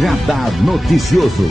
Radar Noticioso.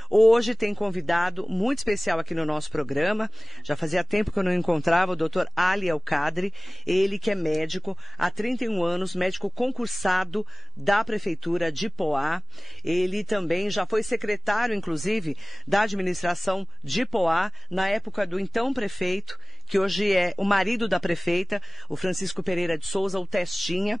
Hoje tem convidado muito especial aqui no nosso programa. Já fazia tempo que eu não encontrava o Dr. Ali Alcadre, ele que é médico há 31 anos, médico concursado da prefeitura de Poá. Ele também já foi secretário, inclusive, da administração de Poá na época do então prefeito que hoje é o marido da prefeita, o Francisco Pereira de Souza, o Testinha,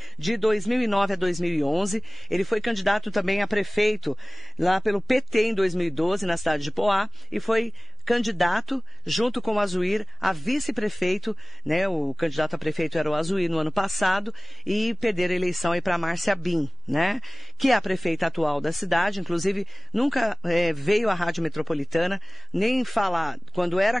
de 2009 a 2011. Ele foi candidato também a prefeito lá pelo PT em 2012, na cidade de Poá, e foi candidato, junto com o Azuir, a vice-prefeito, né? O candidato a prefeito era o Azuir no ano passado, e perderam a eleição aí para Márcia Bin, né? Que é a prefeita atual da cidade, inclusive nunca é, veio à Rádio Metropolitana, nem falar quando era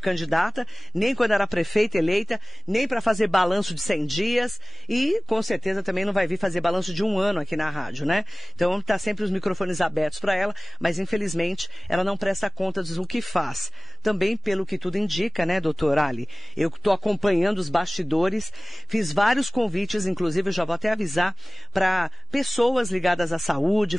candidata, nem quando era prefeita eleita, nem para fazer balanço de 100 dias, e com certeza também não vai vir fazer balanço de um ano aqui na rádio, né? Então tá sempre os microfones abertos para ela, mas infelizmente ela não presta conta do que faz Também, pelo que tudo indica, né, doutor Ali? Eu estou acompanhando os bastidores, fiz vários convites, inclusive já vou até avisar, para pessoas ligadas à saúde,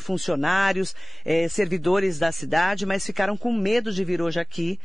funcionários, eh, servidores da cidade, mas ficaram com medo de vir hoje aqui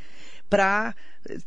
para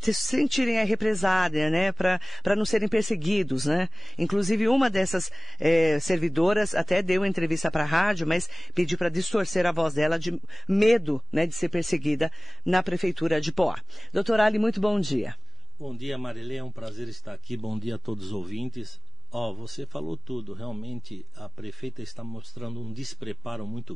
se sentirem a represália, né, para não serem perseguidos, né. Inclusive uma dessas é, servidoras até deu entrevista para a rádio, mas pediu para distorcer a voz dela de medo, né, de ser perseguida na prefeitura de Poá. Doutor Ali, muito bom dia. Bom dia, Marilê, é um prazer estar aqui. Bom dia a todos os ouvintes. Ó, oh, você falou tudo. Realmente a prefeita está mostrando um despreparo muito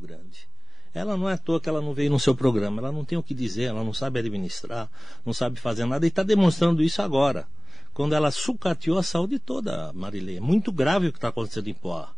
grande. Ela não é à toa que ela não veio no seu programa, ela não tem o que dizer, ela não sabe administrar, não sabe fazer nada e está demonstrando isso agora. Quando ela sucateou a saúde toda, Marilê. É muito grave o que está acontecendo em Poá.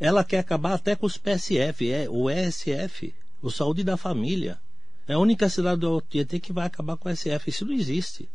Ela quer acabar até com os PSF, é, o ESF, o Saúde da Família. É a única cidade do Tietê que vai acabar com o SF. Isso não existe.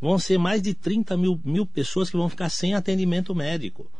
Vão ser mais de 30 mil, mil pessoas que vão ficar sem atendimento médico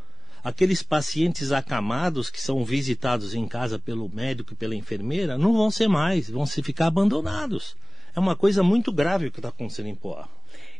aqueles pacientes acamados que são visitados em casa pelo médico e pela enfermeira não vão ser mais, vão se ficar abandonados. É uma coisa muito grave o que está acontecendo em Poá.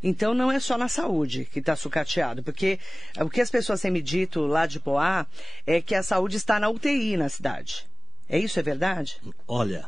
Então não é só na saúde que está sucateado, porque o que as pessoas têm me dito lá de Poá é que a saúde está na UTI na cidade. É isso, é verdade? Olha,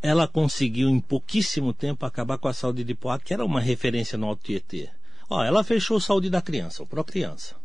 ela conseguiu em pouquíssimo tempo acabar com a saúde de Poá, que era uma referência no Alto Tietê. Ó, ela fechou a saúde da criança, o pró-criança.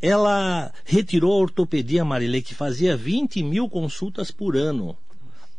Ela retirou a ortopedia Marilei, que fazia 20 mil consultas por ano.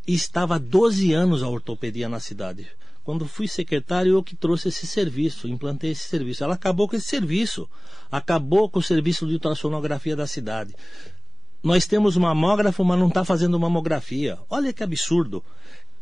E estava há 12 anos a ortopedia na cidade. Quando fui secretário, eu que trouxe esse serviço, implantei esse serviço. Ela acabou com esse serviço. Acabou com o serviço de ultrassonografia da cidade. Nós temos mamógrafo, mas não está fazendo mamografia. Olha que absurdo.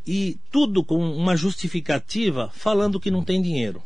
E tudo com uma justificativa falando que não tem dinheiro.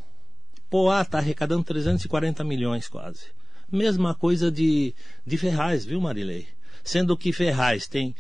Poá está arrecadando 340 milhões quase. Mesma coisa de, de Ferraz, viu, Marilei? Sendo que Ferraz tem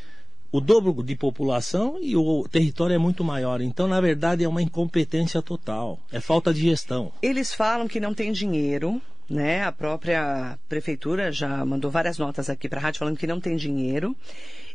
o dobro de população e o território é muito maior. Então, na verdade, é uma incompetência total. É falta de gestão. Eles falam que não tem dinheiro, né? A própria prefeitura já mandou várias notas aqui para a rádio falando que não tem dinheiro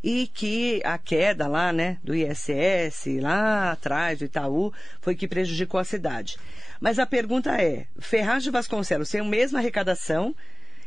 e que a queda lá, né, do ISS, lá atrás do Itaú, foi que prejudicou a cidade. Mas a pergunta é, Ferraz de Vasconcelos tem a mesma arrecadação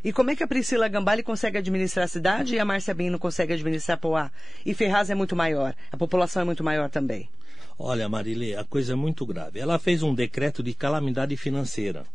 e como é que a Priscila Gambale consegue administrar a cidade e a Márcia Bin não consegue administrar Poá? E Ferraz é muito maior, a população é muito maior também. Olha, Marilê, a coisa é muito grave. Ela fez um decreto de calamidade financeira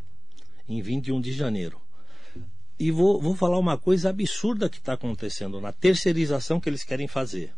em 21 de janeiro. E vou, vou falar uma coisa absurda que está acontecendo na terceirização que eles querem fazer.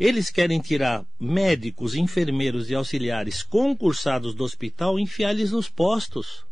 Eles querem tirar médicos, enfermeiros e auxiliares concursados do hospital e enfiar eles nos postos.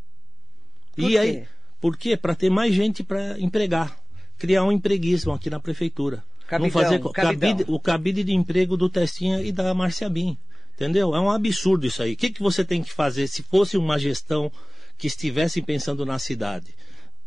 Por e quê? aí por quê? Para ter mais gente para empregar. Criar um empreguismo aqui na prefeitura. Cabidão, Não fazer cabide, o cabide de emprego do Testinha e da Marcia Bin. Entendeu? É um absurdo isso aí. O que, que você tem que fazer se fosse uma gestão que estivesse pensando na cidade?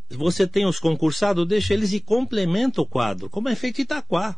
Você tem os concursados, deixa eles e complementa o quadro, como é feito em Itaquá.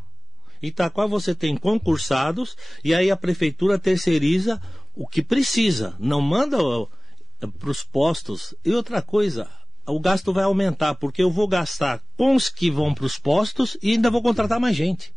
Itaquá você tem concursados e aí a prefeitura terceiriza o que precisa, não manda para os postos. E outra coisa, o gasto vai aumentar, porque eu vou gastar com os que vão para os postos e ainda vou contratar mais gente.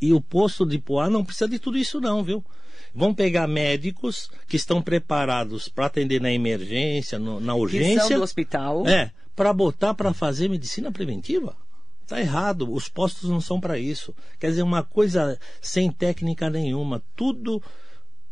E o posto de Poá não precisa de tudo isso, não, viu? Vão pegar médicos que estão preparados para atender na emergência, no, na urgência. Que são do hospital. É, para botar para fazer medicina preventiva. Está errado, os postos não são para isso. Quer dizer, uma coisa sem técnica nenhuma, tudo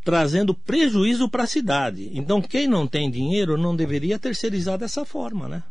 trazendo prejuízo para a cidade. Então, quem não tem dinheiro não deveria terceirizar dessa forma, né?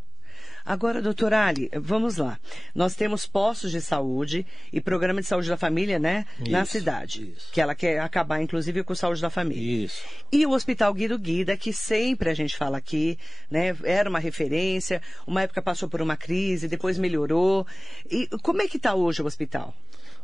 Agora, doutora Ali, vamos lá. Nós temos postos de saúde e programa de saúde da família, né? Isso, na cidade. isso. Que ela quer acabar, inclusive, com saúde da família. Isso. E o Hospital Guido Guida, que sempre a gente fala aqui, né? Era uma referência, uma época passou por uma crise, depois melhorou. E como é que está hoje o hospital?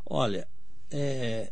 Olha, é,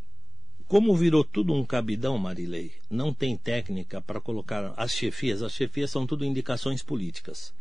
como virou tudo um cabidão, Marilei, não tem técnica para colocar as chefias. As chefias são tudo indicações políticas.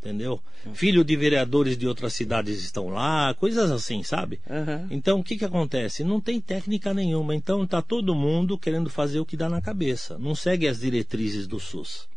Entendeu? Filho de vereadores de outras cidades estão lá, coisas assim, sabe? Aham. Então, o que, que acontece? Não tem técnica nenhuma. Então, tá todo mundo querendo fazer o que dá na cabeça. Não segue as diretrizes do SUS.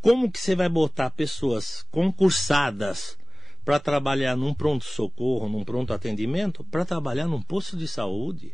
Como que você vai botar pessoas concursadas para trabalhar num pronto-socorro, num pronto atendimento, para trabalhar num posto de saúde?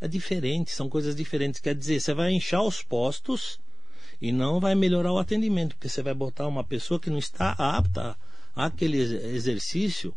É diferente, são coisas diferentes. Quer dizer, você vai inchar os postos e não vai melhorar o atendimento, porque você vai botar uma pessoa que não está apta àquele ex- exercício.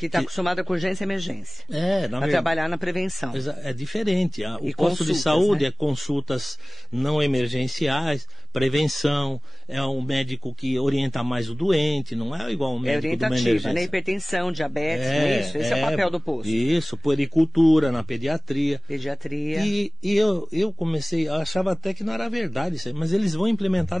Que está acostumada com urgência e emergência. É, na a verdade. trabalhar na prevenção. É diferente. A- O E posto de saúde né? é consultas não emergenciais, prevenção, é um médico que orienta mais o doente, não é igual um É médico uma orientativa, né? Hipertensão, diabetes, não é isso? Esse é, o papel do posto. Isso, puericultura na pediatria. Pediatria. E, e eu, eu comecei, eu achava até que não era verdade isso aí, mas eles vão implementar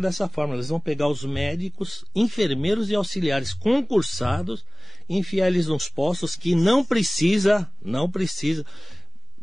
dessa forma. Eles vão pegar os médicos, enfermeiros e auxiliares concursados, enfiar eles nos postos que não precisa, não precisa.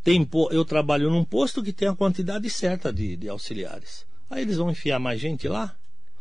Tem, eu trabalho num posto que tem a quantidade certa de, de auxiliares. Aí eles vão enfiar mais gente lá?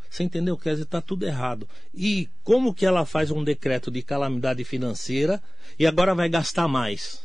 Você entendeu? Quer dizer, está tudo errado. E como que ela faz um decreto de calamidade financeira e agora vai gastar mais?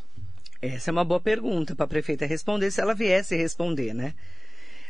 Essa é uma boa pergunta para a prefeita responder, se ela viesse responder, né?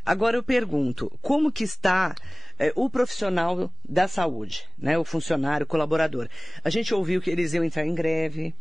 Agora eu pergunto, como que está eh, o profissional da saúde, né? O funcionário, o colaborador. A gente ouviu que eles iam entrar em greve.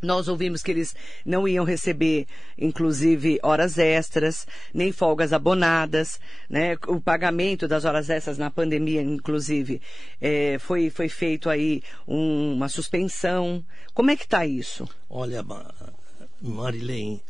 Nós ouvimos que eles não iam receber, inclusive, horas extras, nem folgas abonadas, né? O pagamento das horas extras na pandemia, inclusive, eh, foi, foi feito aí um- uma suspensão. Como é que está isso? Olha, Ma- Marilene,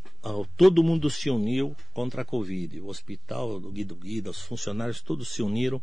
todo mundo se uniu contra a Covid. O hospital do Guido Guida, os funcionários todos se uniram,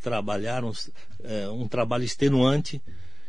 trabalharam é, um trabalho extenuante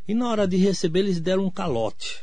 e na hora de receber eles deram um calote.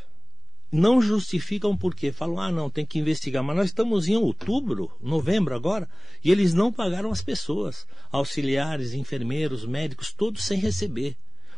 Não justificam por quê? Falam, ah, não, tem que investigar. Mas nós estamos em outubro, novembro agora, e eles não pagaram as pessoas. Auxiliares, enfermeiros, médicos, todos sem receber.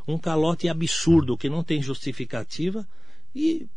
Um calote absurdo que não tem justificativa e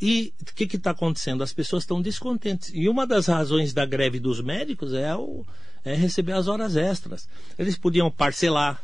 e o que está acontecendo? As pessoas estão descontentes. E uma das razões da greve dos médicos é, o, é receber as horas extras. Eles podiam parcelar,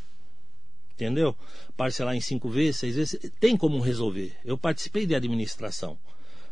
entendeu? Parcelar em cinco vezes, seis vezes. Tem como resolver. Eu participei de administração.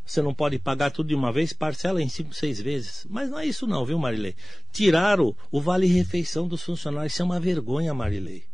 Você não pode pagar tudo de uma vez, parcela em cinco, seis vezes. Mas não é isso não, viu, Marilei? Tiraram o vale-refeição dos funcionários. Isso é uma vergonha, Marilei.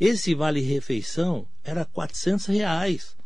Esse vale-refeição era 400 reais.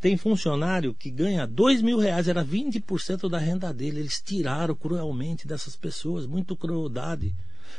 Tem funcionário que ganha dois mil reais, era 20% da renda dele. Eles tiraram cruelmente dessas pessoas, muito crueldade.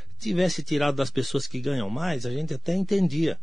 Se tivesse tirado das pessoas que ganham mais, a gente até entendia.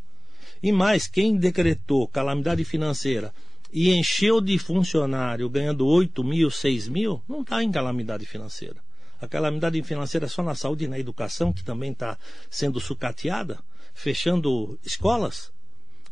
E mais, quem decretou calamidade financeira e encheu de funcionário ganhando 8 mil, 6 mil, não está em calamidade financeira. A calamidade financeira é só na saúde e na educação, que também está sendo sucateada, fechando escolas.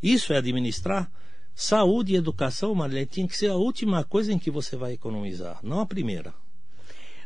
Isso é administrar. Saúde e educação, Marilene, tinha que ser a última coisa em que você vai economizar, não a primeira.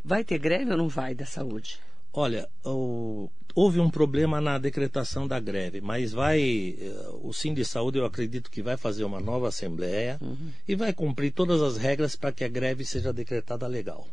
Vai ter greve ou não vai da saúde? Olha, o- houve um problema na decretação da greve, mas vai. eh, O Sim de Saúde, eu acredito que vai fazer uma nova assembleia e vai cumprir todas as regras para que a greve seja decretada legal.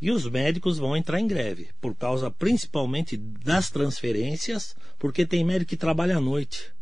E os médicos vão entrar em greve, por causa principalmente das transferências, porque tem médico que trabalha à noite.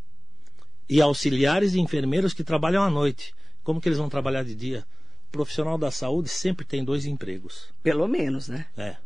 E auxiliares e enfermeiros que trabalham à noite. Como que eles vão trabalhar de dia? O profissional da saúde sempre tem dois empregos. Pelo menos, né? É.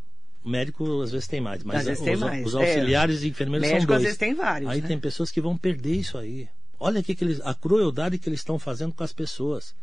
O médico às vezes tem mais, mas os, tem mais, os é. auxiliares e enfermeiros Médico são dois. às vezes tem vários, Aí né? tem pessoas que vão perder isso aí. Olha aqui que eles, a crueldade que eles estão fazendo com as pessoas.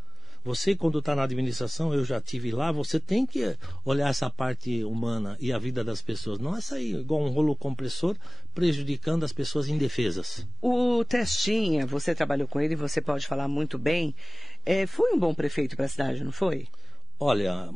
Você, quando está na administração, eu já tive lá, você tem que olhar essa parte humana e a vida das pessoas. Não é sair igual um rolo compressor prejudicando as pessoas indefesas. O Testinha, você trabalhou com ele, você pode falar muito bem. É, foi um bom prefeito para a cidade, não foi? Olha,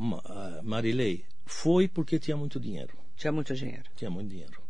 Marilei, foi porque tinha muito dinheiro. Tinha muito dinheiro. Tinha muito dinheiro.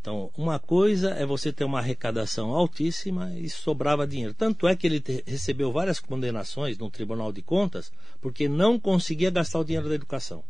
Então, uma coisa é você ter uma arrecadação altíssima e sobrava dinheiro. Tanto é que ele recebeu várias condenações no Tribunal de Contas porque não conseguia gastar o dinheiro da educação.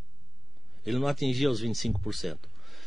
Ele não atingia os 25%.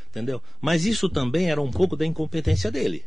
Entendeu? Mas isso também era um pouco da incompetência dele.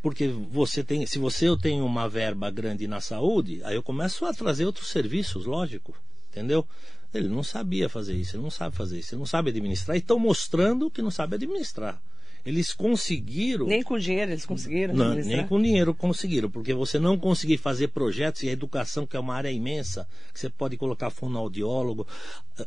Porque você tem, se você eu tenho uma verba grande na saúde, aí eu começo a trazer outros serviços, lógico. Entendeu? Ele não sabia fazer isso, ele não sabe fazer isso, ele não sabe administrar e estão mostrando que não sabe administrar. Eles conseguiram. Nem com dinheiro eles conseguiram. Não, nem com dinheiro conseguiram, porque você não conseguir fazer projetos e a educação, que é uma área imensa, que você pode colocar fonoaudiólogo,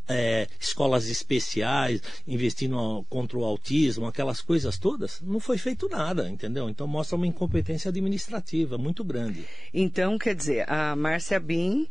é, escolas especiais, investindo contra o autismo, aquelas coisas todas, não foi feito nada, entendeu? Então mostra uma incompetência administrativa muito grande. Então, quer dizer, a Márcia Bin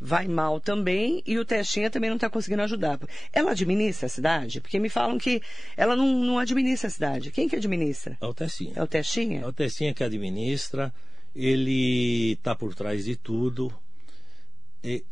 vai mal também e o Testinha também não está conseguindo ajudar. Ela administra a cidade? Porque me falam que ela não, não administra a cidade. Quem que administra? É o Testinha. É o Testinha? É o Testinha que administra. Ele está por trás de tudo.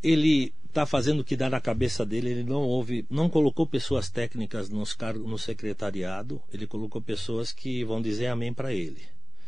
Ele está fazendo o que dá na cabeça dele. Ele não houve, não colocou pessoas técnicas nos cargos, no secretariado. Ele colocou pessoas que vão dizer amém para ele.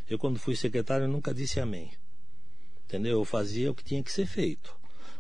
Eu, quando fui secretário, nunca disse amém. Entendeu? Eu fazia o que tinha que ser feito.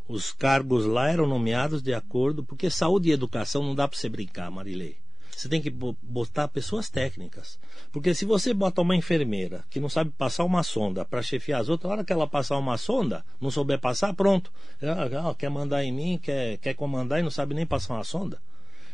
Os cargos lá eram nomeados de acordo, porque saúde e educação não dá para você brincar, Marilei. Você tem que botar pessoas técnicas. Porque se você bota uma enfermeira que não sabe passar uma sonda para chefiar as outras, na hora que ela passar uma sonda, não souber passar, pronto. Ela, quer mandar em mim, quer, quer comandar e não sabe nem passar uma sonda.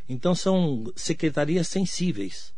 Então são secretarias sensíveis.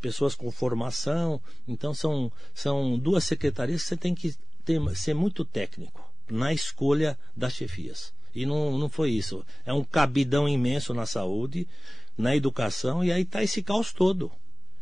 Pessoas com formação. Então são, são duas secretarias que você tem que ter, ser muito técnico na escolha das chefias. E não, não foi isso. É um cabidão imenso na saúde, na educação, e aí está esse caos todo.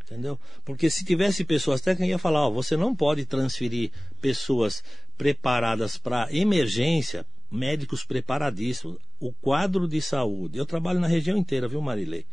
Entendeu? Porque se tivesse pessoas técnicas, ia falar: ó, você não pode transferir pessoas preparadas para emergência, médicos preparadíssimos. O quadro de saúde. Eu trabalho na região inteira, viu, Marilei?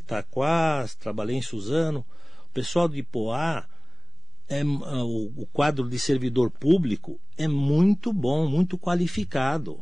Itaquás, trabalhei em Suzano. O pessoal de Poá é, o, o quadro de servidor público é muito bom, muito qualificado.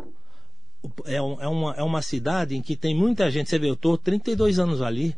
É, é, uma, é uma cidade em que tem muita gente. Você vê, eu estou 32 anos ali.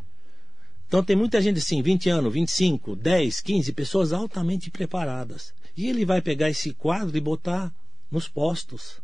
Então tem muita gente assim, 20 anos, 25, 10, 15 pessoas altamente preparadas. E ele vai pegar esse quadro e botar nos postos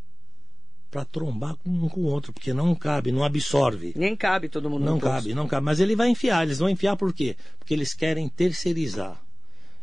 para trombar um com o outro, porque não cabe, não absorve. Nem cabe todo mundo Não cabe, posto. não cabe. Mas ele vai enfiar, eles vão enfiar por quê? Porque eles querem terceirizar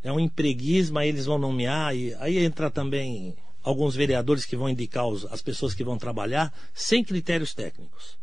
é um empreguismo, aí eles vão nomear, e aí entra também alguns vereadores que vão indicar os, as pessoas que vão trabalhar sem critérios técnicos.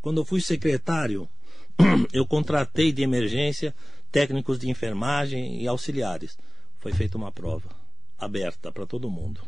Quando eu fui secretário, eu contratei de emergência técnicos de enfermagem e auxiliares. Foi feita uma prova aberta para todo mundo.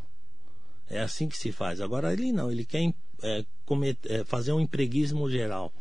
É assim que se faz. Agora ele não, ele quer é, é, fazer um empreguismo geral.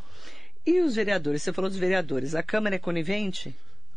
E os vereadores? Você falou dos vereadores. A Câmara é conivente?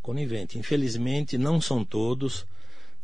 Conivente. Infelizmente, não são todos.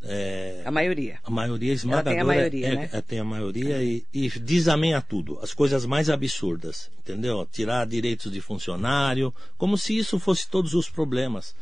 É, a maioria. A maioria esmagadora. Ela tem a maioria, é, né? é, tem a maioria é. e, e a tudo. As coisas mais absurdas, entendeu? Tirar direitos de funcionário, como se isso fosse todos os problemas.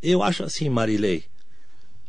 Eu acho assim, Marilei,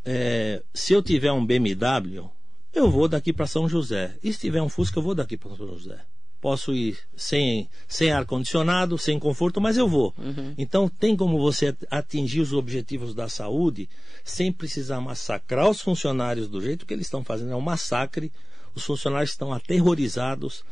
é, se eu tiver um BMW, eu vou daqui para São José. E se tiver um Fusca, eu vou daqui para São José posso ir sem, sem ar-condicionado, sem conforto, mas eu vou. Uhum. Então, tem como você atingir os objetivos da saúde sem precisar massacrar os funcionários do jeito que eles estão fazendo. É um massacre. Os funcionários estão aterrorizados,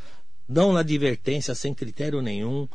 dão na advertência sem critério nenhum.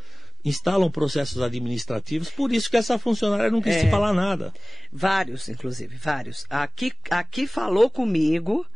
Instalam processos administrativos, por isso que essa funcionária não quis é, falar nada. Vários, inclusive, vários. Aqui, aqui falou comigo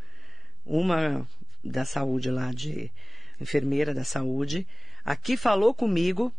uma da saúde lá de, enfermeira da saúde, aqui falou comigo,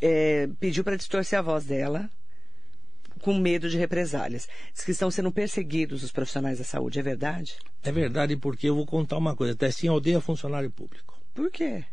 é, pediu para distorcer a voz dela, com medo de represálias. Diz que estão sendo perseguidos os profissionais da saúde, é verdade? É verdade, porque eu vou contar uma coisa: Testinha odeia funcionário público. Por quê?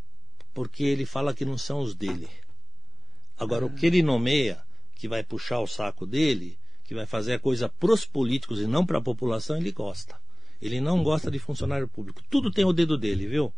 Porque ele fala que não são os dele. Agora, ah. o que ele nomeia, que vai puxar o saco dele, que vai fazer a coisa para os políticos e não para a população, ele gosta. Ele não gosta de funcionário público. Tudo tem o dedo dele, viu?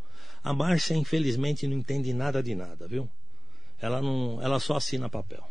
A Márcia, infelizmente, não entende nada de nada, viu? Ela, não, ela só assina papel.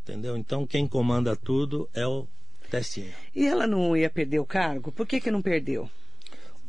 Entendeu? Então, quem comanda tudo é o Testinha. E ela não ia perder o cargo? Por que, que não perdeu?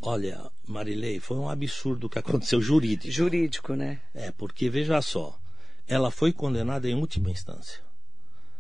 Olha, Marilei, foi um absurdo o que aconteceu jurídico. Jurídico, né? É, porque veja só, ela foi condenada em última instância.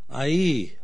Aí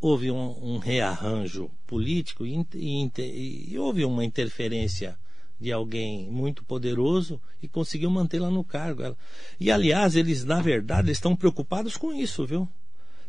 houve um, um rearranjo político e, e, e, houve uma interferência de alguém muito poderoso e conseguiu mantê-la no cargo. E aliás, eles na verdade estão preocupados com isso, viu?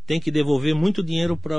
Tem que devolver muito dinheiro para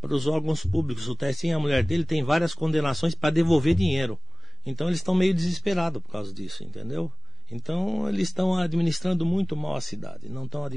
para os órgãos públicos. O Tessin, a mulher dele, tem várias condenações para devolver dinheiro. Então eles estão meio desesperados por causa disso, entendeu? Então eles estão administrando muito mal a cidade. Não estão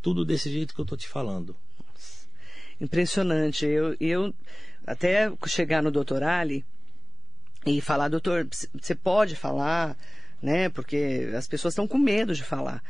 tudo desse jeito que eu estou te falando. Impressionante. Eu, eu até chegar no doutor Ali e falar, doutor, você pode falar, né? Porque as pessoas estão com medo de falar.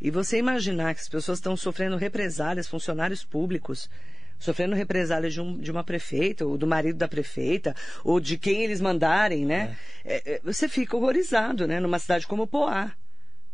E você imaginar que as pessoas estão sofrendo represálias, funcionários públicos, sofrendo represálias de, um, de uma prefeita, ou do marido da prefeita, ou de quem eles mandarem, né? É. É, é, você fica horrorizado, né? Numa cidade como Poá.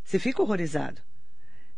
Você fica horrorizado.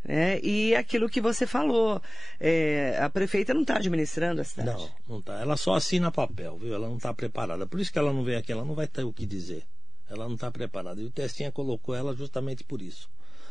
É, e aquilo que você falou, é, a prefeita não está administrando a cidade. Não, não está. Ela só assina papel, viu? Ela não está preparada. Por isso que ela não vem aqui, ela não vai ter o que dizer. Ela não está preparada. E o Testinha colocou ela justamente por isso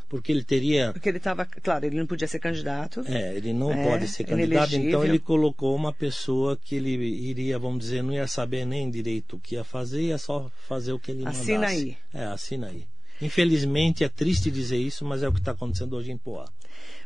porque ele teria. Porque ele estava, claro, ele não podia ser candidato. É, ele não é, pode ser candidato, então ele colocou uma pessoa que ele iria, vamos dizer, não ia saber nem direito o que ia fazer, ia só fazer o que ele mandasse. Assina aí. É, assina aí. Infelizmente é triste dizer isso, mas é o que está acontecendo hoje em Poá.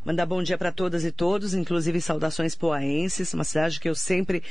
Mandar bom dia para todas e todos, inclusive saudações poaenses, uma cidade que eu sempre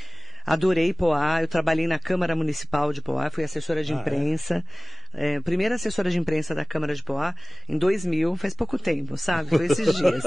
adorei Poá. Eu trabalhei na Câmara Municipal de Poá, fui assessora de ah, é? É, primeira assessora de imprensa da Câmara de Poá em 2000, faz pouco tempo, sabe? Foi esses dias.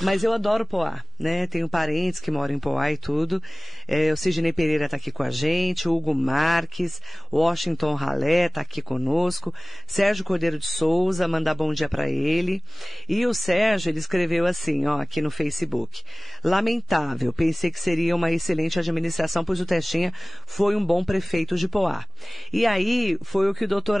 Mas eu adoro Poá, né? Tenho parentes que moram em Poá e tudo. É, o Sidney Pereira está aqui com a gente, o Hugo Marques, Washington Ralé está aqui conosco, Sérgio Cordeiro de Souza, mandar bom dia para ele. E o Sérgio, ele escreveu assim, ó, aqui no Facebook. Lamentável, pensei que seria uma excelente administração, pois o Testinha foi um bom prefeito de Poá. E aí foi o que o doutor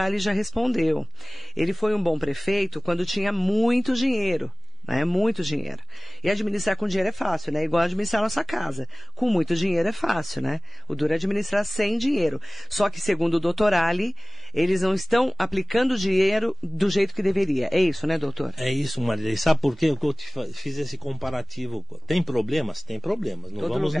Salles já respondeu. Ele foi um bom prefeito quando tinha muito dinheiro. Né? Muito dinheiro. E administrar com dinheiro é fácil, né? Igual administrar nossa casa. Com muito dinheiro é fácil, né? O duro é administrar sem dinheiro. Só que, segundo o doutor Ali, eles não estão aplicando dinheiro do jeito que deveria. É isso, né, doutor? É isso, Maria. E sabe por quê? Eu fiz esse comparativo. Tem problemas? Tem problemas. Não Todo vamos lugar.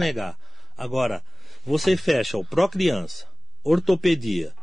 negar. Agora, você fecha o pró-criança, ortopedia,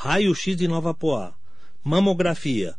raio-x de Nova Poá, mamografia,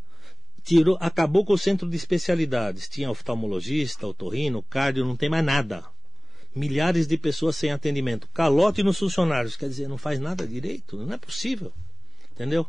tirou, acabou com o centro de especialidades. Tinha oftalmologista, otorrino, cardio, não tem mais nada. Milhares de pessoas sem atendimento. Calote nos funcionários, quer dizer, não faz nada direito. Não é possível. Entendeu?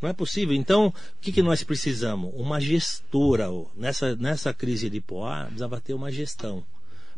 Não é possível. Então, o que, que nós precisamos? Uma gestora. Nessa, nessa crise de Poá, precisava ter uma gestão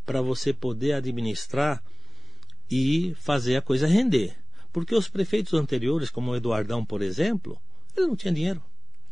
para você poder administrar e fazer a coisa render. Porque os prefeitos anteriores, como o Eduardão, por exemplo, ele não tinha dinheiro.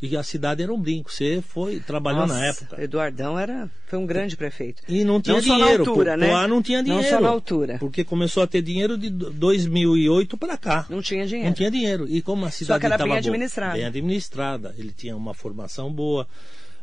E a cidade era um brinco. Você foi, trabalhou Nossa, na época. Eduardão era, foi um grande prefeito. E não tinha não dinheiro. Só na altura, né? Lá não tinha dinheiro. Não só na altura. Porque começou a ter dinheiro de 2008 para cá. Não tinha dinheiro. Não tinha dinheiro. E como a cidade estava bem administrada. Bem administrada. Ele tinha uma formação boa.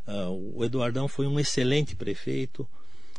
Uh, o Eduardão foi um excelente prefeito.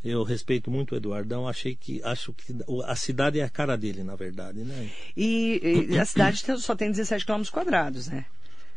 Eu respeito muito o Eduardão, achei que acho que a cidade é a cara dele, na verdade, né? E, e a cidade só tem 17 km quadrados, né?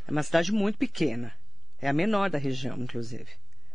É uma cidade muito pequena. É a menor da região, inclusive.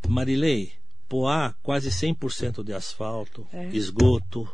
Marilei, Poá, quase 100% de asfalto, é. esgoto.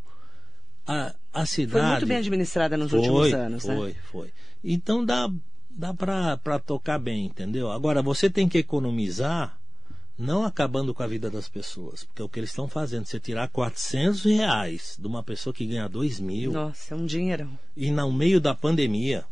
A, a cidade. Foi muito bem administrada nos foi, últimos anos, foi, né? Foi, foi. Então dá, dá para tocar bem, entendeu? Agora, você tem que economizar não acabando com a vida das pessoas, porque é o que eles estão fazendo, você tirar 400 reais de uma pessoa que ganha 2 mil. Nossa, é um dinheirão. E no meio da pandemia.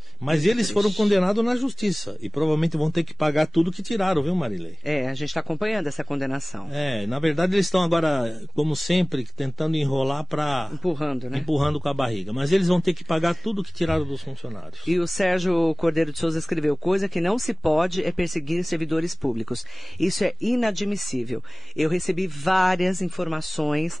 Mas eles foram condenados na justiça e provavelmente vão ter que pagar tudo que tiraram, viu, Marilei? É, a gente está acompanhando essa condenação. É, na verdade eles estão agora, como sempre, tentando enrolar para. Empurrando, né? Empurrando com a barriga. Mas eles vão ter que pagar tudo que tiraram dos funcionários. E o Sérgio Cordeiro de Souza escreveu: coisa que não se pode é perseguir servidores públicos. Isso é inadmissível. Eu recebi várias informações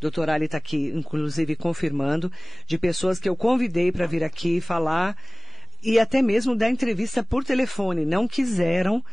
doutor Ali está aqui, inclusive, confirmando, de pessoas que eu convidei para vir aqui falar e até mesmo dar entrevista por telefone. Não quiseram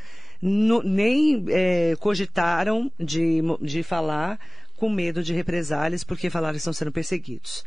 no- nem é, cogitaram de, de falar com medo de represálias, porque falaram que estão sendo perseguidos.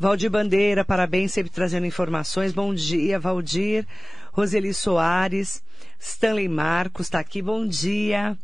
Valdir Bandeira, parabéns, sempre trazendo informações. Bom dia, Valdir. Roseli Soares, Stanley Marcos está aqui, bom dia.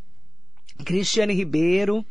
Cristiane Ribeiro,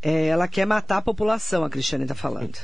é, ela quer matar a população, a Cristiane está falando.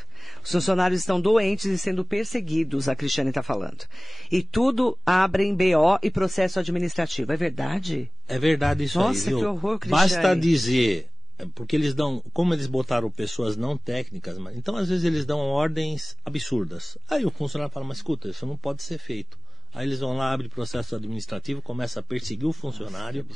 Os funcionários estão doentes e sendo perseguidos, a Cristiane está falando. E tudo abre em BO e processo administrativo. É verdade? É verdade isso Nossa, aí, viu? que horror, Cristiane. Basta dizer, é, porque eles dão, como eles botaram pessoas não técnicas, mas- então às vezes eles dão ordens absurdas. Aí o funcionário fala, mas escuta, isso não pode ser feito. Aí eles vão lá, abrem processo administrativo, começa a perseguir o funcionário.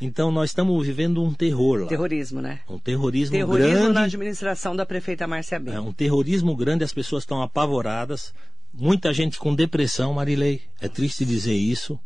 Então nós estamos vivendo um terror lá. Terrorismo, né? Um terrorismo, Terrorismo grande. na administração da prefeita Márcia Ben. É um terrorismo grande, as pessoas estão apavoradas. Muita gente com depressão, Marilei. É triste dizer isso.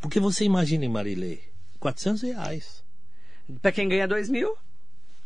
Porque você imagine, Marilei, 400 reais. Para quem ganha dois mil?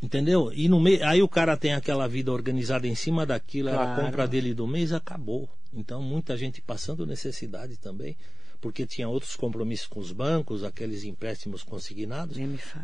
Entendeu? E no meio, aí o cara tem aquela vida organizada em cima daquilo, era a Claro. compra dele do mês, acabou. Então muita gente passando necessidade também, porque tinha outros compromissos com os bancos, aqueles empréstimos consignados.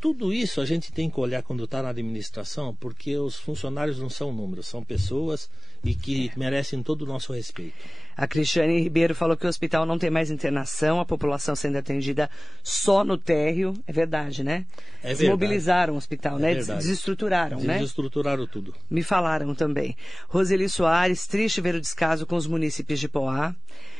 Tudo isso a gente tem que olhar quando está na administração, porque os funcionários não são números, são pessoas e que É. merecem todo o nosso respeito. A Cristiane Ribeiro falou que o hospital não tem mais internação, a população sendo atendida só no térreo. É verdade, né? É verdade. Desmobilizaram o hospital, É né? verdade. Desestruturaram, né? Desestruturaram tudo. Me falaram também. Roseli Soares, triste ver o descaso com os munícipes de Poá.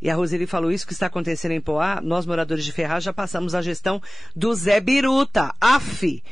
E a Roseli falou isso que está acontecendo em Poá. Nós, moradores de Ferraz, já passamos a gestão do Zé Biruta. AF!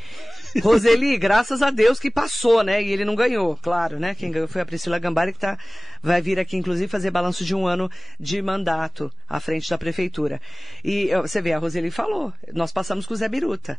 Roseli, graças a Deus que passou, né? E ele não ganhou, claro, né? Quem ganhou foi a Priscila Gambari, que tá, vai vir aqui, inclusive, fazer balanço de um ano de mandato à frente da prefeitura. E você vê, a Roseli falou, nós passamos com o Zé Biruta.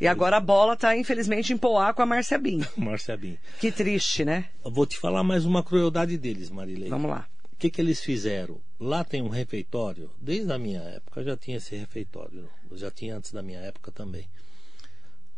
E agora a bola tá, infelizmente, em Poá com a Márcia Bin. Márcia Bin. Que triste, né? Eu vou te falar mais uma crueldade deles, Marilei. Vamos lá. O que, que eles fizeram? Lá tem um refeitório, desde a minha época já tinha esse refeitório, já tinha antes da minha época também.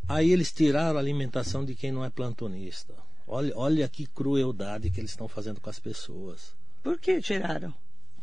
Aí eles tiraram a alimentação de quem não é plantonista. Olha, olha que crueldade que eles estão fazendo com as pessoas. Por que tiraram?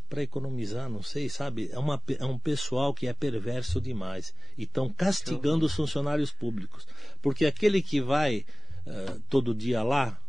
Para economizar, não sei, sabe? É, uma, é um pessoal que é perverso demais. E estão castigando os funcionários públicos. Porque aquele que vai eh, todo dia lá,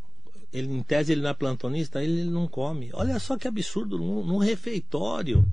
ele, em tese ele não é plantonista, ele não come. Olha só que absurdo, num, num refeitório.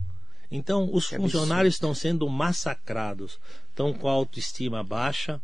Então, os Que funcionários estão sendo massacrados. Estão com a autoestima baixa,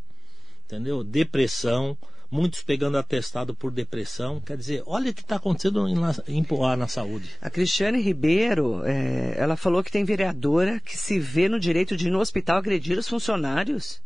entendeu? Depressão, muitos pegando atestado por depressão. Quer dizer, olha o que está acontecendo em, em Poá na saúde. A Cristiane Ribeiro, é, ela falou que tem vereadora que se vê no direito de ir no hospital agredir os funcionários.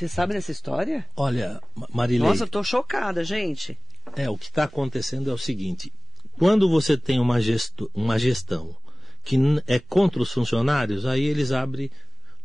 Você sabe dessa história? Olha, Ma- Marilei, Nossa, eu tô chocada, gente. é, o que está acontecendo é o seguinte: quando você tem uma, gesto, uma gestão que é contra os funcionários, aí eles abrem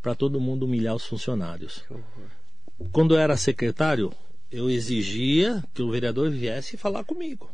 para todo mundo humilhar os funcionários. Quando eu era secretário, eu exigia que o vereador viesse falar comigo.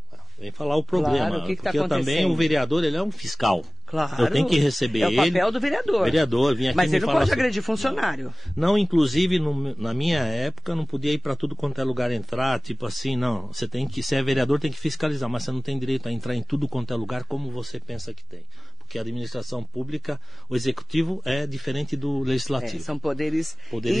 Vem falar o problema. Claro, o que que tá porque eu também, acontecendo? o vereador, ele é um fiscal. Claro. Eu tenho que receber É o ele. papel do vereador. Vereador, vim aqui Mas ele não pode sobre- agredir funcionário. Não, inclusive no- na minha época não podia ir para tudo quanto é lugar entrar, tipo assim, não. Você tem que, se é vereador, tem que fiscalizar, mas você não tem direito a entrar em tudo quanto é lugar como você pensa que tem. Porque a administração pública, o executivo é diferente do É, legislativo. são poderes, Poderes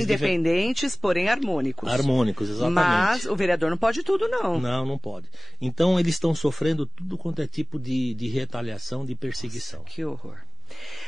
independentes, porém harmônicos. Harmônicos, exatamente. Mas o vereador não pode tudo, não. Não, não pode. Então eles estão sofrendo tudo quanto é tipo de, de retaliação, de perseguição. Que horror.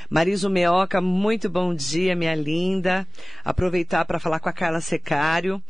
Mariso Meoca, muito bom dia, minha linda. Aproveitar para falar com a Carla Secário.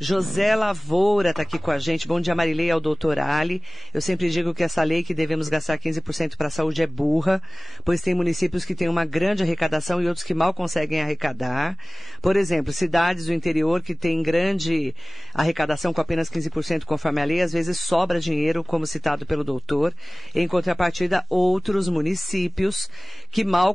José Lavoura está aqui com a gente. Bom dia, Marilei, ao doutor Ali. Eu sempre digo que essa lei que devemos gastar 15% para a saúde é burra, pois tem municípios que têm uma grande arrecadação e outros que mal conseguem arrecadar. Por exemplo, cidades do interior que têm grande arrecadação com apenas 15% conforme a lei, às vezes sobra dinheiro, como citado pelo doutor. Em contrapartida, outros municípios que mal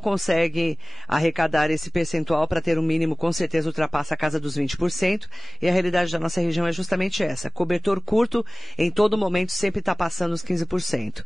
conseguem arrecadar esse percentual para ter um mínimo, com certeza ultrapassa a casa dos 20%. E a realidade da nossa região é justamente essa. Cobertor curto, em todo momento, sempre está passando os 15%.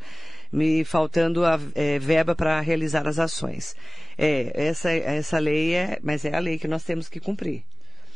Me faltando a é, verba para realizar as ações. É, essa, essa lei é, mas é a lei que nós temos que cumprir.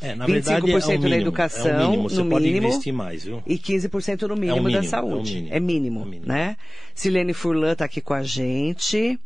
É, na 25% verdade, é mínimo, na educação, é mínimo. Você no pode mínimo, investir mais, viu? E 15% no mínimo, mínimo, da é o saúde. mínimo. É mínimo, É mínimo. né? Silene Furlan está aqui com a gente.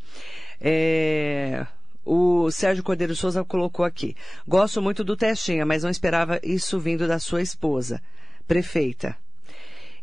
É, O Sérgio Cordeiro Souza colocou aqui. Gosto muito do Testinha, mas não esperava isso vindo da sua esposa, prefeita.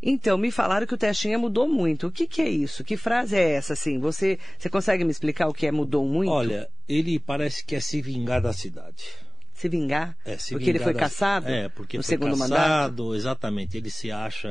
Então, me falaram que o Testinha mudou muito. O que, que é isso? Que frase é essa, assim? Você, você consegue me explicar o que é mudou muito? Olha, ele parece que é se vingar da cidade. Se vingar? É, se porque ele vingar foi da- caçado? É, porque no foi segundo caçado, mandato? exatamente. Ele se acha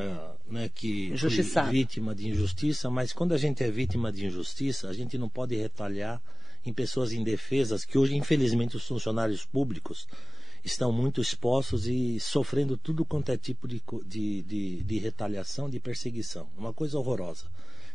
né, que vítima de injustiça, mas quando a gente é vítima de injustiça, a gente não pode retalhar em pessoas indefesas, que hoje, infelizmente, os funcionários públicos estão muito expostos e sofrendo tudo quanto é tipo de, de, de, de retaliação, de perseguição. Uma coisa horrorosa.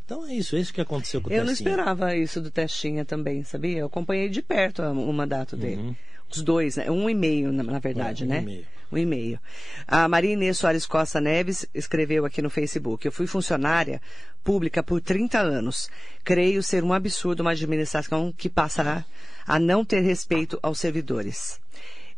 Então é isso, é isso que aconteceu com o Eu não Testinha. esperava isso do Testinha também, sabia? Eu acompanhei de perto o mandato dele. Os dois, né? Um e meio, na, na verdade, Uhum. É, um né? e meio. Um e meio. A Maria Inês Soares Costa Neves escreveu aqui no Facebook: Eu fui funcionária pública por 30 anos. Creio ser um absurdo uma administração que passará a não ter respeito aos servidores.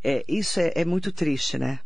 É, isso é, é muito triste, né?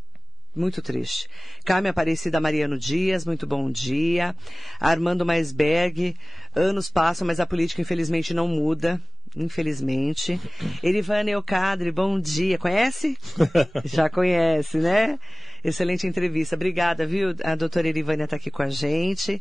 Muito triste. Carmen Aparecida Mariano Dias, muito bom dia. Armando Maisberg, anos passam, mas a política infelizmente não muda. Infelizmente. Erivane Eucadre, bom dia. Conhece? Já conhece, né? Excelente entrevista. Obrigada, viu? A doutora Erivânia está aqui com a gente.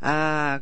Ah,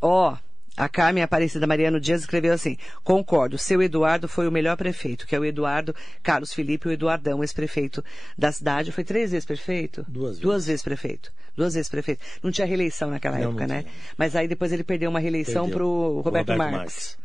Ó, a Carmen Aparecida Mariano Dias escreveu assim: concordo, seu Eduardo foi o melhor prefeito, que é o Eduardo Carlos Felipe, o Eduardão, ex-prefeito da cidade. Foi três vezes prefeito? Duas vezes. Duas vezes prefeito. Duas vezes prefeito. Não tinha reeleição naquela Não, época, não né? Mas aí depois ele perdeu uma reeleição Perdeu. pro Roberto, Roberto Marques. Marques.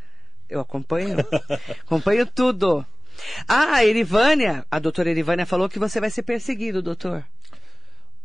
Eu acompanho. acompanho tudo. Ah, a Erivânia, a doutora Erivânia falou que você vai ser perseguido, doutor.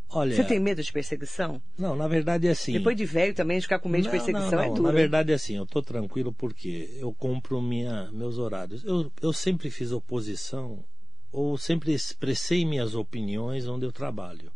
Olha, Você tem medo de perseguição? não, na verdade é assim. Depois de velho também, ficar com medo de Não, perseguição não, é não. duro. Na verdade, é assim, eu estou tranquilo porque eu compro minha, meus horários. Eu, eu sempre fiz oposição ou sempre expressei minhas opiniões onde eu trabalho.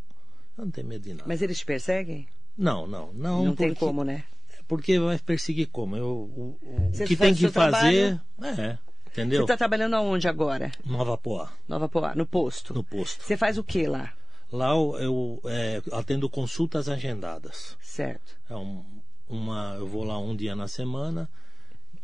Eu não tenho medo de nada. Mas eles te perseguem? Não, não, não. Não, tem porque- como, né? Porque vai perseguir como? Eu, o, o- que tem que fazer. É, entendeu? Você está trabalhando aonde agora? Nova Poá, Nova Poá, no posto. no posto. Você faz o que lá? Lá eu, eu, é, atendo consultas agendadas. Certo. É um- uma, eu vou lá um dia na semana,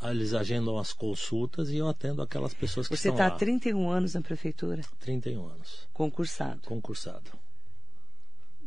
eles agendam as consultas e eu atendo aquelas pessoas que Você estão está há lá. 31 anos na prefeitura, 31 anos, concursado. concursado.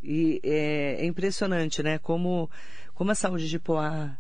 E é, é impressionante, né? Como, como a saúde de Poá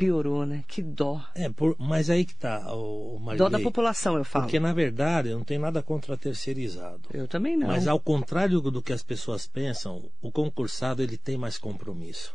piorou, né? Que dó. É, por- mas aí que tá, o, o Dó da população, eu falo. Porque na verdade eu não tenho nada contra terceirizado. Eu também não. Mas ao contrário do que as pessoas pensam, o concursado ele tem mais compromisso.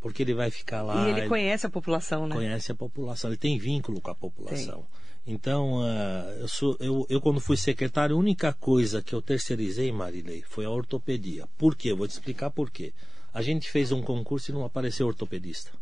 Porque ele vai ficar lá, E ele conhece a população, né? conhece a população, ele tem vínculo com a população. Então, ah, eu, sou, eu, eu quando fui secretário, a única coisa que eu terceirizei, Marilei, foi a ortopedia. Por quê? Eu vou te explicar por quê. A gente fez um concurso e não apareceu ortopedista.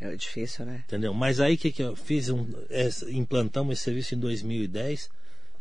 É difícil, né? Entendeu? Mas aí que, que eu fiz um, implantamos esse serviço em 2010.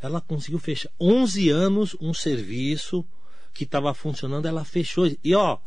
Ela conseguiu fechar 11 anos um serviço que estava funcionando, ela fechou. E ó,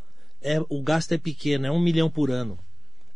é, o gasto é pequeno, é um milhão por ano.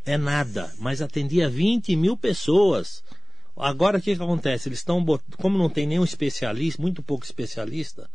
É nada, mas atendia 20 mil pessoas. Agora o que, que acontece? Eles estão, como não tem nenhum especialista, muito pouco especialista,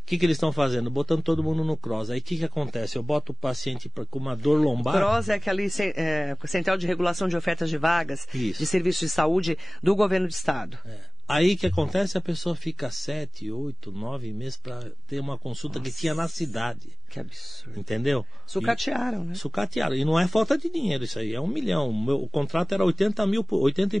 que, que eles estão fazendo? Botando todo mundo no cross. Aí o que, que acontece? Eu boto o paciente pra- com uma dor lombar. CROS é aquela é, Central de Regulação de Ofertas de Vagas Isso. de Serviços de Saúde do Governo do Estado. Aí o que acontece? A pessoa fica sete, oito, nove meses para ter uma consulta que tinha na cidade. Que absurdo. Entendeu? Sucatearam, né? E, sucatearam. E não é falta de dinheiro isso aí, é um milhão. O, meu- o contrato era 80 mil, por- 80 e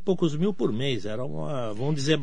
poucos mil por mês. Era uma, vamos dizer,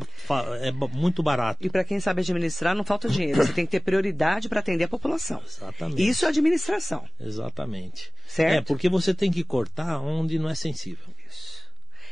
é muito barato. E para quem sabe administrar, não falta dinheiro. Você tem que ter prioridade para atender a população. Exatamente. Isso é administração. Exatamente. Certo? É, porque você tem que cortar onde não é sensível. Isso.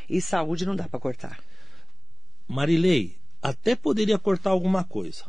E saúde não dá para cortar. Marilei, até poderia cortar alguma coisa.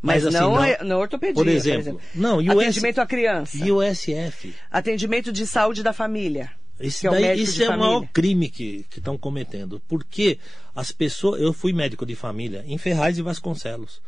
Mas, assim, não, é- não ortopedia, Por exemplo, não, e o Atendimento à criança. E o SF? Atendimento de saúde da família. Isso, que é o daí, médico isso é o maior família. crime que estão cometendo. Porque as pessoas. Eu fui médico de família em Ferraz e Vasconcelos.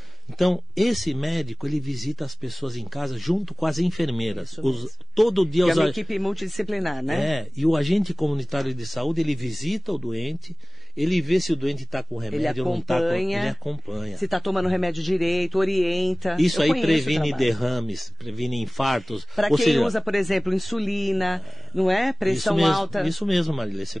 Então, esse médico, ele visita as pessoas em casa junto com as enfermeiras. Os- todo dia é os, uma a- equipe multidisciplinar, né? é, e o agente comunitário de saúde, ele visita o doente, Ele vê se o doente está com remédio ou não está com. Ele acompanha. Se está tomando remédio direito, orienta. Isso Eu aí previne derrames, previne infartos. Para quem seja, usa, por exemplo, insulina, não é? Pressão isso mesmo, alta. Isso mesmo, Marilê, você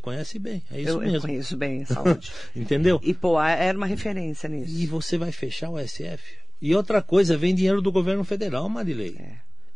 conhece bem. É isso eu, eu mesmo. conheço bem a saúde. Entendeu? e pô, era uma referência nisso. E você vai fechar o SF. E outra coisa, vem dinheiro do governo federal, Marilei.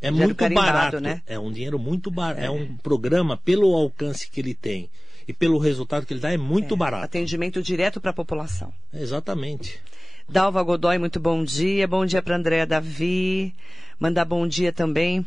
É, Dinheiro muito barato. né? É um dinheiro muito barato. É. um programa, pelo alcance que ele tem e pelo resultado que ele dá, é muito barato. Atendimento direto para a população. Exatamente. Dalva Godoy, muito bom dia. Bom dia para Andréa Davi. Mandar bom dia também.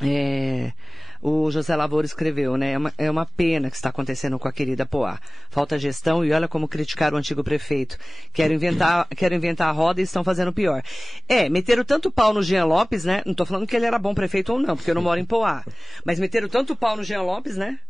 É, o José Lavoro escreveu, né? É uma, é uma pena que está acontecendo com a querida Poá. Falta gestão e olha como criticaram o antigo prefeito. Quero inventar, quero inventar a roda e estão fazendo pior. É, meteram tanto pau no Jean Lopes, né? Não estou falando que ele era bom prefeito ou não, porque eu não moro em Poá. Mas meteram tanto pau no Jean Lopes, né?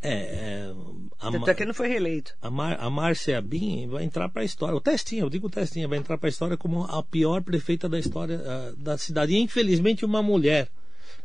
É, é a, Tanto é que ele não foi reeleito. a, Mar, a Márcia Bin vai entrar para a história. O Testinha, eu digo Testinha, vai entrar para a história como a pior prefeita da história ah, da cidade. E infelizmente uma mulher,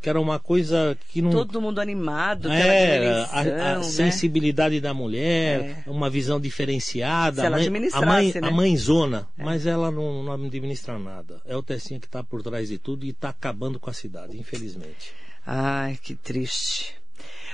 que era uma coisa que não. Todo mundo animado, Era a, a né? sensibilidade da mulher, É. uma visão diferenciada. Se ela a mãe, administrasse, a mãe, né? É. a mãezona, mas ela não, não administra nada. É o Testinha que está por trás de tudo e está acabando com a cidade, infelizmente. Ai, que triste.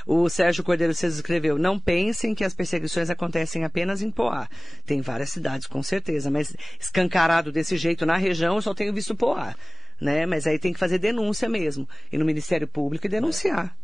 O Sérgio Cordeiro César escreveu: Não pensem que as perseguições acontecem apenas em Poá. Tem várias cidades, com certeza, mas escancarado desse jeito na região, eu só tenho visto Poá. Né? Mas aí tem que fazer denúncia mesmo. Ir no Ministério Público e denunciar.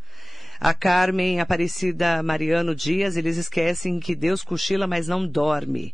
A Carmen Aparecida Mariano Dias, eles esquecem que Deus cochila, mas não dorme.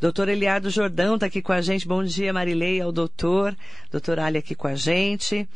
Doutor Eliardo Jordão está aqui com a gente. Bom dia, Marilei, ao doutor. Doutor Ali aqui com a gente.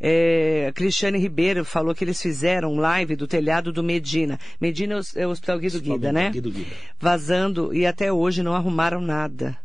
É, Cristiane Ribeiro falou que eles fizeram live do telhado do Medina. Medina é o, é Hospital Guido Guida, né? Guido Guida. Vazando e até hoje não arrumaram nada.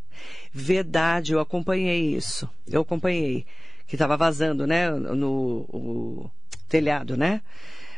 Verdade, eu acompanhei isso. Eu acompanhei. Que estava vazando, né? No telhado, né?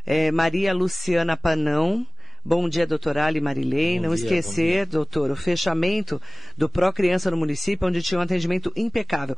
É, Maria Luciana Panão. Bom dia, doutor Ali Marilei. Bom Não dia, esquecer, doutor, o fechamento do Pró Criança no município, onde tinha um atendimento impecável.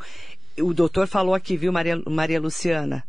O doutor falou aqui, viu, Maria, Maria Luciana?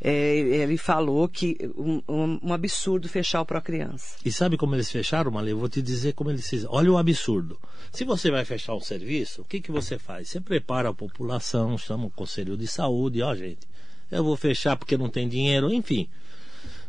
É, ele falou que um, um- um absurdo fechar o Pró Criança. E sabe como eles fecharam, Malê? Eu vou te dizer como eles fizeram. Olha o absurdo. Se você vai fechar um serviço, o que, que você faz? Você prepara a população, chama o Conselho de Saúde, ó, gente, eu vou fechar porque não tem dinheiro, enfim.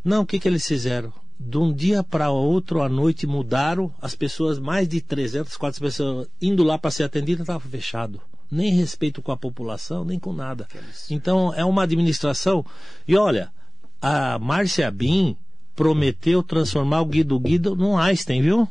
Não, o que, que eles fizeram? De um dia para outro, à noite, mudaram. As pessoas, mais de 300, 400 pessoas indo lá para ser atendidas, estava fechado. Nem respeito com a população, nem com nada. Então, é uma administração. E olha, a Márcia Bin prometeu transformar o Guido Guido num Einstein, viu?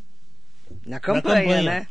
Na campanha, campanha. né?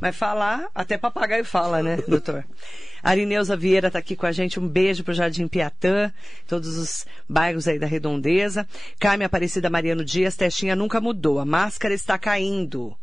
Mas falar, até papagaio fala, né, doutor? Arineuza Vieira está aqui com a gente. Um beijo pro Jardim Piatã, todos os bairros aí da Redondeza. Carmen Aparecida Mariano Dias, testinha nunca mudou. A máscara está caindo.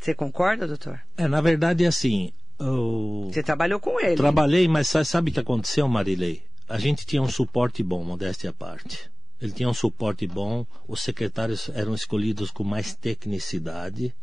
Você concorda, doutor? É, na verdade, é assim. Eu Você trabalhou com ele. trabalhei, mas sa- sabe o que aconteceu, Marilei? A gente tinha um suporte bom, modéstia à parte. Ele tinha um suporte bom, os secretários eram escolhidos com mais tecnicidade,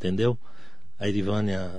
entendeu? A Irivânia,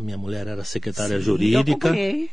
minha mulher, era secretária Sim, Eu jurídica, acompanhei.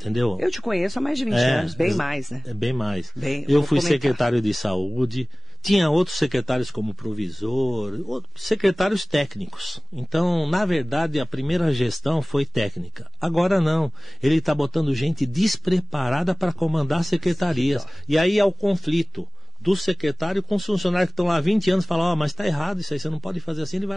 entendeu? Eu te conheço há mais de 20 É, anos, bem mais, né? É bem mais. Bem, eu fui comentar. secretário de saúde, tinha outros secretários como provisor, secretários técnicos. Então, na verdade, a primeira gestão foi técnica. Agora não. Ele está botando gente despreparada para comandar secretarias. E aí é o conflito do secretário com os funcionários que estão lá há 20 anos falam, ó, mas está errado isso aí, você não pode fazer assim, ele vai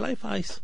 lá e faz.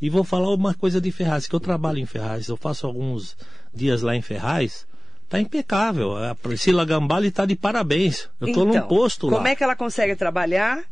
E vou falar uma coisa de Ferraz, que eu trabalho em Ferraz, eu faço alguns dias lá em Ferraz, tá impecável. A Priscila Gambale está de parabéns. Eu estou então, num posto lá. Como é que ela consegue trabalhar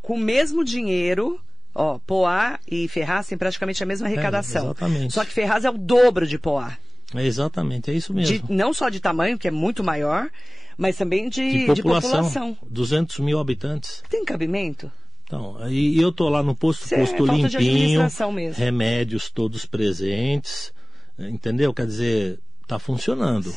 com o mesmo dinheiro? Ó, Poá e Ferraz têm praticamente a mesma arrecadação. É, exatamente. Só que Ferraz é o dobro de Poá. É exatamente, é isso mesmo. De- não só de tamanho, que é muito maior, mas também de, de, de população, população. 200 mil habitantes. Tem cabimento? Então, e eu tô lá no posto, Isso é posto de limpinho, remédios todos presentes, entendeu? Quer dizer, tá funcionando.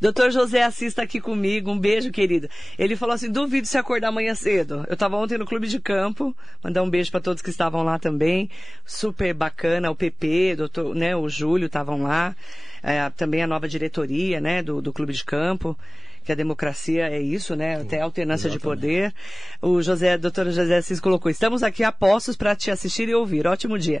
Doutor José Assis está aqui comigo, um beijo, querido. Ele falou assim: duvido se acordar amanhã cedo. Eu estava ontem no clube de campo, mandar um beijo para todos que estavam lá também. Super bacana, o PP, doutor, né, o Júlio estavam lá, É, também a nova diretoria, né, do, do clube de campo. Que a democracia é isso, né? Até alternância Exatamente. de poder. O José, doutor José Assis colocou, estamos aqui a postos para te assistir e ouvir. Ótimo dia.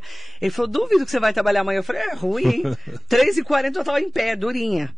Ele falou, duvido que você vai trabalhar amanhã. Eu falei, é ruim, hein? 3h40 eu estava em pé, durinha.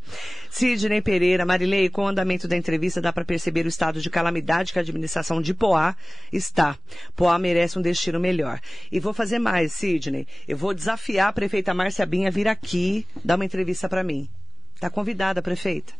Sidney Pereira, Marilei, com o andamento da entrevista dá para perceber o estado de calamidade que a administração de Poá está. Poá merece um destino melhor. E vou fazer mais, Sidney. Eu vou desafiar a prefeita Márcia Binha a vir aqui dar uma entrevista para mim. Está convidada, prefeita.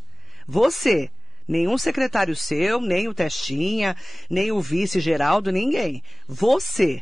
Você, nenhum secretário seu, nem o Testinha, nem o vice Geraldo, ninguém. Você.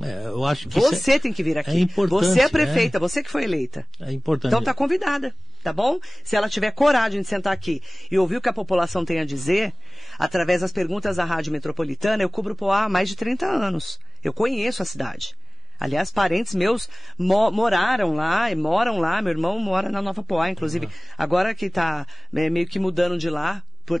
É, eu acho que você é, tem que vir aqui. É importante, você é prefeita, é. você que foi eleita. É importante. Então está convidada, tá bom? Se ela tiver coragem de sentar aqui e ouvir o que a população tem a dizer, através das perguntas da Rádio Metropolitana, eu cubro Poá há mais de 30 anos. Eu conheço a cidade. Aliás, parentes meus mo moraram lá e moram lá. Meu irmão mora na Nova Poá, inclusive. Uhum. Agora que está é, meio que mudando de lá, por,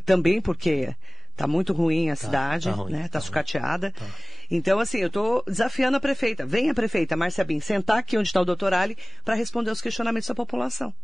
também porque está muito ruim a tá, cidade, tá ruim, né? Tá, tá sucateada. Tá. Então, assim, eu estou desafiando a prefeita. Venha, prefeita Márcia Bin, sentar aqui onde está o doutor Ali para responder os questionamentos da população.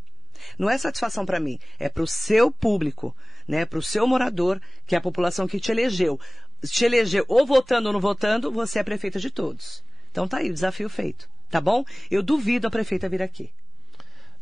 Não é satisfação para mim, é para o seu público, né? Para o seu morador, que é a população que te elegeu. Te elegeu ou votando ou não votando, você é prefeita de todos. Então tá aí, o desafio feito. Tá bom? Eu duvido a prefeita vir aqui.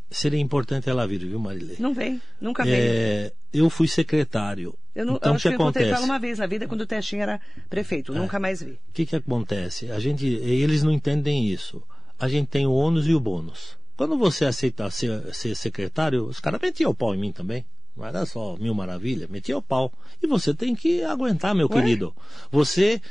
Seria importante ela vir, viu, Marilei? Não vem, nunca veio. É, eu fui secretário. Eu, não, então, eu acho que, que acontece? ela uma vez na vida quando o Testinho era prefeito, é. nunca mais vi. O que, que acontece? A gente, eles não entendem isso. A gente tem o ônus e o bônus. Quando você aceita ser, ser secretário, os caras metiam o pau em mim também. Não era só mil maravilha, metia o pau. E você tem que aguentar, meu Ué? querido. Você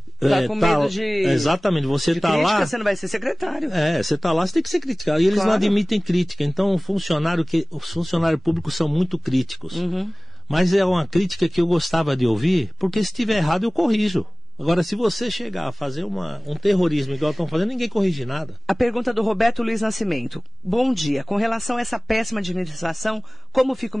Tá é, com tá, medo de. Exatamente, você está lá. Você não vai ser secretário. É, você está lá, você tem que ser criticado. E eles claro. não admitem crítica. Então, o funcionário que, os funcionários públicos são muito críticos. Uhum. Mas é uma crítica que eu gostava de ouvir, porque se estiver errado, eu corrijo. Agora, se você chegar a fazer uma, um terrorismo igual estão fazendo, ninguém corrige nada. A pergunta do Roberto Luiz Nascimento. Bom dia. Com relação a essa péssima administração, como fica o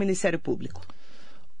Ministério Público?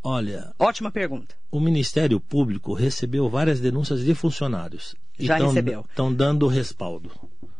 Olha. Ótima pergunta. O Ministério Público recebeu várias denúncias de funcionários. Já tão, recebeu. Estão dando respaldo.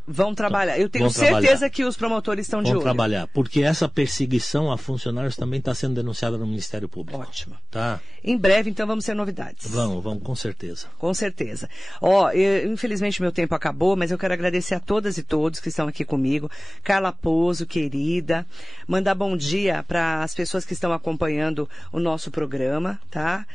Vão trabalhar. Eu tenho certeza trabalhar. que os promotores estão de Vão olho. trabalhar, porque essa perseguição a funcionários também está sendo denunciada no Ministério Público. Ótimo. Tá? Em breve, então, vamos ter novidades. Vamos, vamos, com certeza. Com certeza. Ó, eu, infelizmente meu tempo acabou, mas eu quero agradecer a todas e todos que estão aqui comigo. Carla Pozo, querida. Mandar bom dia para as pessoas que estão acompanhando o nosso programa, tá?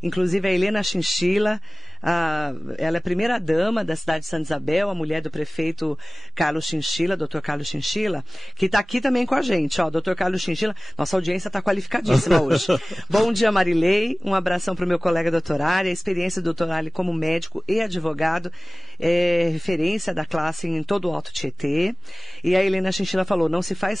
Inclusive a Helena Chinchila. A, ela é primeira dama da cidade de Santa Isabel, a mulher do prefeito Carlos Chinchila, doutor Carlos Chinchila, que está aqui também com a gente, ó, doutor Carlos Chinchila. Nossa audiência está qualificadíssima hoje. Bom dia, Marilei. Um abração para o meu colega doutor Ali. A experiência do doutor Ali como médico e advogado é referência da classe em todo o Alto Tietê. E a Helena Chinchila falou, não se faz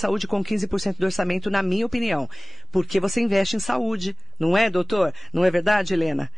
saúde com 15% do orçamento, na minha opinião, porque você investe em saúde, não é, doutor? Não é verdade, Helena?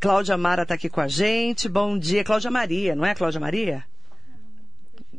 Cláudia Mara está aqui com a gente. Bom dia, Cláudia Maria, não é Cláudia Maria?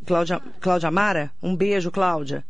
Cláudia, Cláudia Mara? Um beijo, Cláudia.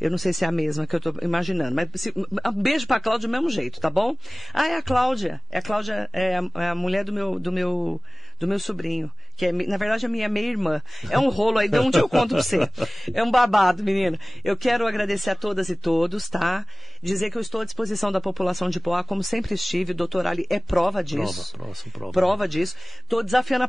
Eu não sei se é a mesma que eu estou imaginando, mas se, um beijo para a Cláudia do mesmo jeito, tá bom? Ah, é a Cláudia. É a Cláudia, é a, é a mulher do meu, do meu do meu sobrinho, que é, na verdade, a minha meia-irmã. É um rolo aí, de onde eu conto pra você. É um babado, menina. Eu quero agradecer a todas e todos, tá? Dizer que eu estou à disposição da população de Poá, como sempre estive. O doutor Ali é prova disso. Prova, próximo, prova. Prova disso. Estou desafiando a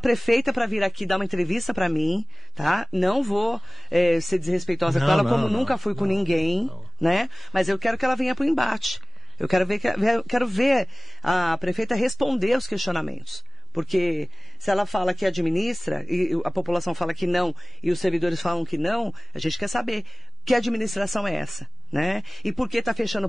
prefeita para vir aqui dar uma entrevista para mim, tá? Não vou é, ser desrespeitosa não, com ela, não, como não, nunca fui com ninguém, né? Mas eu quero que ela venha para o embate. Eu quero ver, quero ver a prefeita responder aos questionamentos. Porque se ela fala que administra e a população fala que não e os servidores falam que não, a gente quer saber que administração é essa. Né? E por que está fechando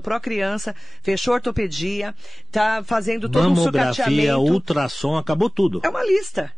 pró-criança, fechou ortopedia, está fazendo todo Mamografia, um sucateamento. ultrassom, acabou tudo. É uma lista.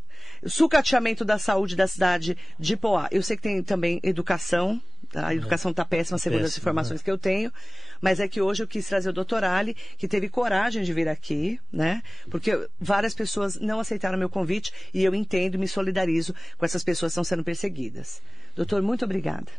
Sucateamento da saúde da cidade de Poá. Eu sei que tem também educação, a educação está péssima, segundo Péssimo, as informações né? que eu tenho. Mas é que hoje eu quis trazer o doutor Ali, que teve coragem de vir aqui, né? Porque várias pessoas não aceitaram meu convite e eu entendo e me solidarizo com essas pessoas que estão sendo perseguidas. Doutor, muito obrigada.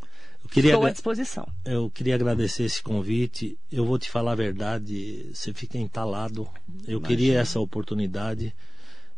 Estou à disposição. Eu queria agradecer esse convite. Eu vou te falar a verdade, você fica entalado. Eu Imagina. queria essa oportunidade.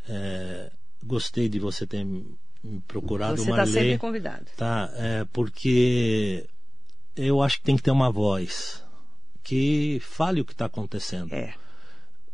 É, gostei de você ter me procurado, Você está sempre convidado. Tá, é, porque eu acho que tem que ter uma voz que fale o que está acontecendo. É.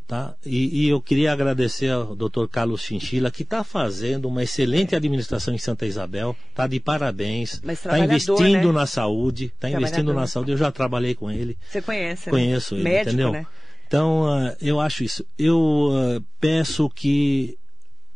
Tá? E, e eu queria agradecer ao Dr. Carlos Chinchila, que está fazendo uma excelente administração em Santa Isabel, está de parabéns, está investindo né? na saúde, está investindo na saúde. Eu já trabalhei com ele, Você conhece, né? conheço ele, Médico, entendeu? né? Então, ah, eu acho isso. Eu ah, peço que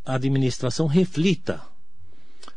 a administração reflita,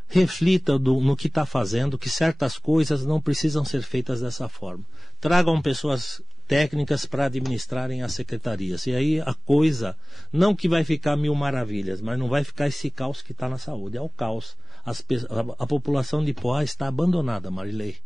reflita do- no que está fazendo, que certas coisas não precisam ser feitas dessa forma. Tragam pessoas técnicas para administrarem as secretarias. E aí a coisa, não que vai ficar mil maravilhas, mas não vai ficar esse caos que está na saúde. É o caos. As a, a população de Poá está abandonada, Marilei.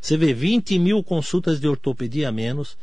Você vê 20 mil consultas de ortopedia a menos,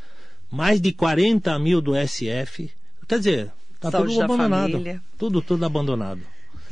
mais de 40 mil do SF. Quer dizer, está tudo abandonado. família. Tudo, tudo abandonado.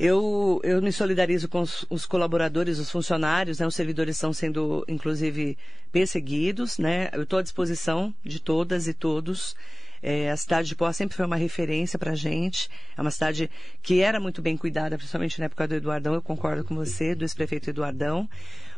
Eu, eu me solidarizo com os, os colaboradores, os funcionários, né? Os servidores estão sendo, inclusive, perseguidos, né? Eu estou à disposição de todas e todos. É, a cidade de Poá sempre foi uma referência para a gente. É uma cidade que era muito bem cuidada, principalmente na época do Eduardão. Eu concordo com você, do ex-prefeito Eduardão,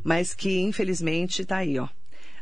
mas que infelizmente está aí, ó.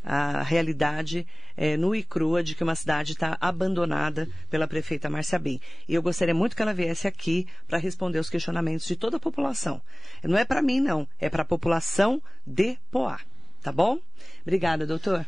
A realidade é, nua e crua de que uma cidade está abandonada pela prefeita Márcia Bem. E eu gostaria muito que ela viesse aqui para responder os questionamentos de toda a população. Não é para mim, não. É para a população de Poá. Tá bom? Obrigada, doutor.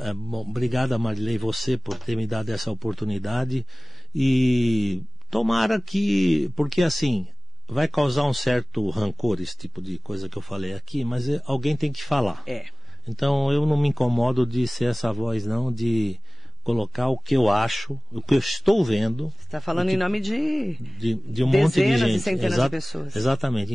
É, bom, obrigada, Marilei, você por ter me dado essa oportunidade. E tomara que. Porque assim, vai causar um certo rancor esse tipo de coisa que eu falei aqui, mas é, alguém tem que falar. É. Então eu não me incomodo de ser essa voz, não, de colocar o que eu acho, o que eu estou vendo. Você está falando em nome de. De, de um monte de Dezenas e gente. centenas de pessoas. Exatamente.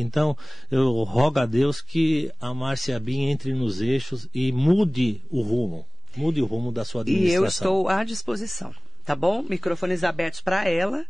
Então, eu rogo a Deus que a Márcia Bin entre nos eixos e mude o rumo. Mude o rumo da sua E administração. eu estou à disposição. Tá bom? Microfones abertos para ela.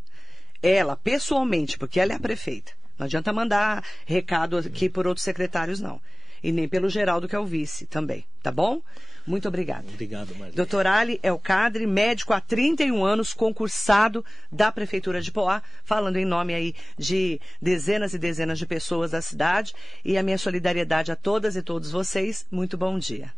Ela, pessoalmente, porque ela é a prefeita. Não adianta mandar recado aqui por outros secretários, não. E nem pelo Geraldo, que é o vice também. Tá bom? Muito obrigada. Obrigado, Marilei. Doutor Ali Elcadre, médico há 31 anos, concursado da Prefeitura de Poá, falando em nome aí de dezenas e dezenas de pessoas da cidade. E a minha solidariedade a todas e todos vocês. Muito bom dia.